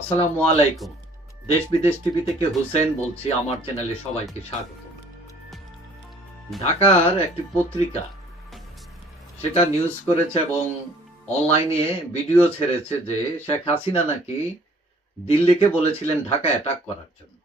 আসসালামু আলাইকুম। দেশ বিদেশ টিভি থেকে হুসেন বলছি, আমার চ্যানেলে সবাইকে স্বাগত। ঢাকার একটি পত্রিকা, সেটা নিউজ করেছে এবং অনলাইনে ভিডিও ছেড়েছে যে শেখ হাসিনা নাকি দিল্লিকে বলেছিলেন ঢাকা অ্যাটাক করার জন্য।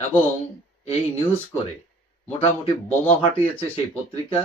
এবং এই নিউজ করে মোটামুটি বোমা ফাটিয়েছে সেই পত্রিকা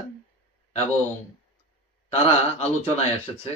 এবং তারা আলোচনায় এসেছে।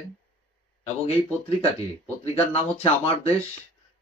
এবং এই পত্রিকাটি, পত্রিকার নাম হচ্ছে আমার দেশ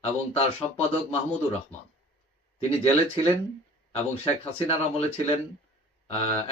এবং তার সম্পাদক মাহমুদুর রহমান। তিনি জেলে ছিলেন এবং শেখ হাসিনার আমলে ছিলেন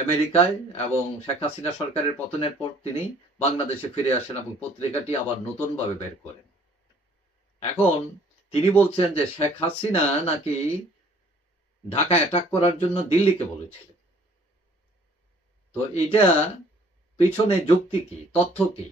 আমেরিকায় এবং শেখ হাসিনা সরকারের পতনের পর তিনি বাংলাদেশে ফিরে আসেন এবং পত্রিকাটি আবার নতুনভাবে বের করেন। এখন তিনি বলছেন যে শেখ হাসিনা নাকি ঢাকা অ্যাটাক করার জন্য দিল্লিকে বলেছিলেন। তো এটা পিছনে যুক্তি কি, তথ্য কি?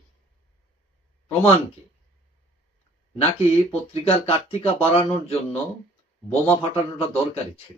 প্রমাণ কি? নাকি পত্রিকার কার্তিকা বাড়ানোর জন্য বোমা ফাটানোটা দরকারি ছিল?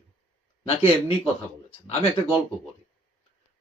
নাকি এমনি কথা বলেছেন? আমি একটা গল্প বলি।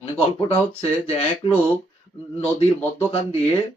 মানে গল্পটা হচ্ছে যে এক লোক নদীর মধ্যখান দিয়ে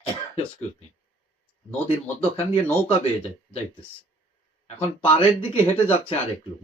নদীর মধ্যখান দিয়ে নৌকা বেয়ে যাই- যাইতেছে। এখন পাড়ের দিকে হেঁটে যাচ্ছে আরেক লোক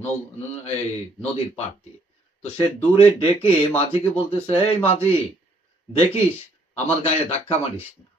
এই নদীর পাড় দিয়ে। তো সে দূরে ডেকে মাঝিকে বলতেছে, এই মাঝি, দেখিস, আমার গায়ে ধাক্কা মারিস না।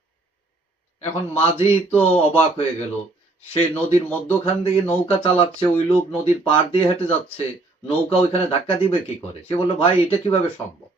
এখন মাঝি তো অবাক হয়ে গেল। সে নদীর মধ্যখান থেকে নৌকা চালাচ্ছে, ওই লোক নদীর পাড় দিয়ে হেঁটে যাচ্ছে, নৌকা ওইখানে ধাক্কা দিবে কি করে? সে বলল, ভাই, এটা কীভাবে সম্ভব?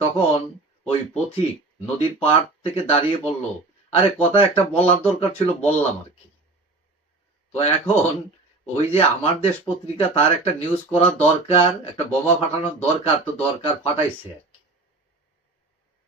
তখন ওই পথিক নদীর পাড় থেকে দাঁড়িয়ে বলল, আরে কথা একটা বলার দরকার ছিল, বললাম আর কি। তো এখন ওই যে আমার দেশ পত্রিকা, তার একটা নিউজ করা দরকার, একটা বোমা ফাটানোর দরকার, তো দরকার ফাটাইছে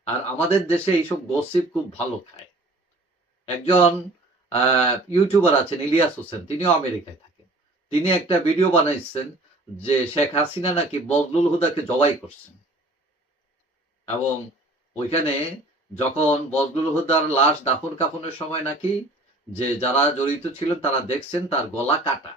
আর আমাদের দেশে এইসব গসিপ খুব ভালো খায়। একজন ইউটিউবার আছেন, ইলিয়াস হোসেন, তিনিও আমেরিকায় থাকেন। তিনি একটা ভিডিও বানাইছেন যে শেখ হাসিনা নাকি বজলুল হুদাকে জবাই করছেন। এবং ওইখানে যখন বজলুল হুদার লাশ দাফন কাফনের সময় নাকি যে যারা জড়িত ছিলেন, তারা দেখছেন তার গলা কাটা।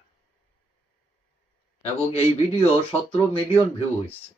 এবং এই ভিডিও সতেরো মিলিয়ন ভিউ হয়েছে।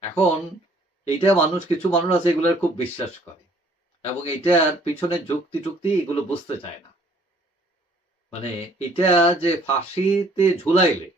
এখন এইটা মানুষ, কিছু মানুষ আছে এগুলোর খুব বিশ্বাস করে। এবং এটার পিছনে যুক্তি টুক্তি এগুলো বুঝতে চায় না। মানে এটা যে ফাঁসিতে ঝুলাইলে,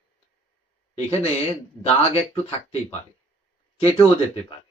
এখানে দাগ একটু থাকতেই পারে, কেটেও যেতে পারে।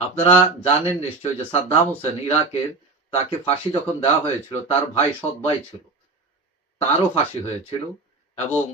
আপনারা জানেন নিশ্চয় যে সাদ্দাম হোসেন ইরাকের তাকে ফাঁসি যখন দেওয়া হয়েছিল, তার ভাই সৎ ভাই ছিল, তারও ফাঁসি হয়েছিল এবং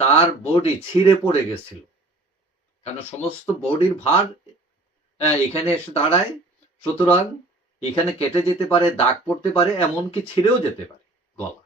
তার বডি ছিঁড়ে পড়ে গেছিল। কারণ সমস্ত বডির ভার এখানে এসে দাঁড়ায়। সুতরাং এখানে কেটে যেতে পারে, দাগ পড়তে পারে, এমনকি ছিঁড়েও যেতে পারে গলা।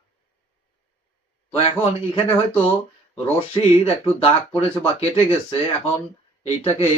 তো এখন এখানে হয়তো রশির একটু দাগ পড়েছে বা কেটে গেছে, এখন এইটাকে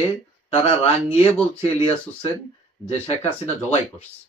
তারা রাঙিয়ে বলছে ইলিয়াস হোসেন যে শেখ হাসিনা জবাই করছে।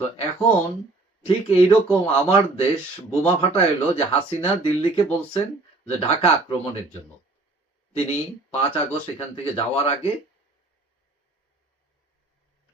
তো এখন ঠিক এইরকম আমার দেশ বোমা ফাটা এলো যে হাসিনা দিল্লিকে বলছেন যে ঢাকা আক্রমণের জন্য। তিনি পাঁচ আগস্ট এখান থেকে যাওয়ার আগে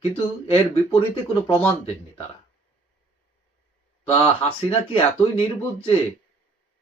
কিন্তু এর বিপরীতে কোনো প্রমাণ দেননি তারা। তা হাসিনা কি এতই নির্বুধ যে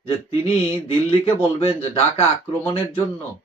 যে তিনি দিল্লিকে বলবেন যে ঢাকা আক্রমণের জন্য?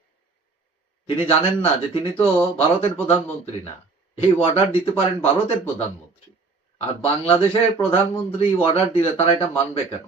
তিনি জানেন না যে তিনি তো ভারতের প্রধানমন্ত্রী না। এই অর্ডার দিতে পারেন ভারতের প্রধানমন্ত্রী। আর বাংলাদেশের প্রধানমন্ত্রী অর্ডার দিলে তারা এটা মানবে কেন?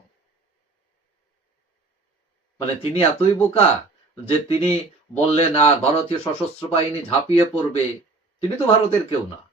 মানে তিনি এতই বোকা যে তিনি বললেন, আর ভারতীয় সশস্ত্র বাহিনী ঝাঁপিয়ে পড়বে। তিনি তো ভারতের কেউ না।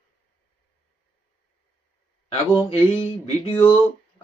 এবং এই ভিডিও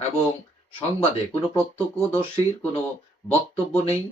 এবং সংবাদে কোনো প্রত্যক্ষদর্শীর কোনো বক্তব্য নেই,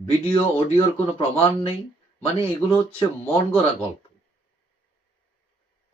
ভিডিও, অডিওর কোনো প্রমাণ নেই মানে এগুলো হচ্ছে মন গল্প।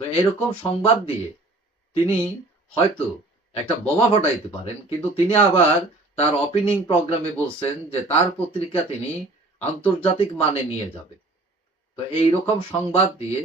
তো এরকম সংবাদ দিয়ে তিনি হয়তো একটা বোমা ফাটাইতে পারেন, কিন্তু তিনি আবার তার ওপেনিং প্রোগ্রামে বলছেন যে তার পত্রিকা তিনি আন্তর্জাতিক মানে নিয়ে যাবে। তো এই রকম সংবাদ দিয়ে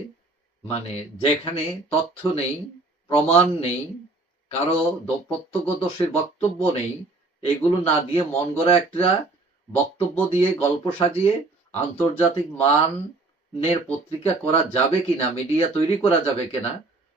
মানে যেখানে তথ্য নেই, প্রমাণ নেই কারও দ- প্রত্যক্ষদর্শীর বক্তব্য নেই, এগুলো না দিয়ে মন গড়া একটা বক্তব্য দিয়ে গল্প সাজিয়ে আন্তর্জাতিক মানের পত্রিকা করা যাবে কিনা, মিডিয়া তৈরি করা যাবে কিনা,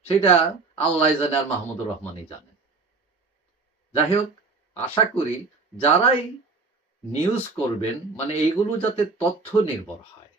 সেটা আল্লাহ জানে আর মাহমুদুর রহমানই জানেন। যাই হোক, আশা করি যারাই নিউজ করবেন মানে এইগুলো যাতে তথ্য নির্ভর হয়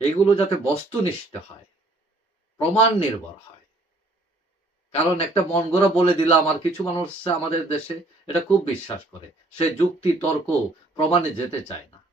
এগুলো যাতে বস্তুনিষ্ঠ হয়, প্রমাণ নির্ভর হয় কারণ একটা মন গড়া বলে দিলাম আর কিছু মানুষ আমাদের দেশে এটা খুব বিশ্বাস করে। সে যুক্তি, তর্ক, প্রমাণে যেতে চায় না।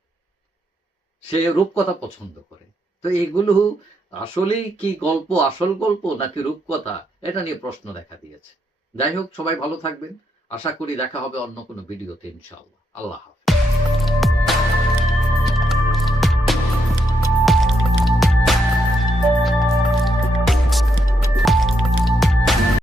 সে রূপকথা পছন্দ করে। তো এগুলো আসলেই কি গল্প, আসল গল্প নাকি রূপকথা? এটা নিয়ে প্রশ্ন দেখা দিয়েছে। যাই হোক, সবাই ভালো থাকবেন। আশা করি দেখা হবে অন্য কোনো ভিডিওতে ইনশাআল্লাহ। আল্লাহ হাফেজ।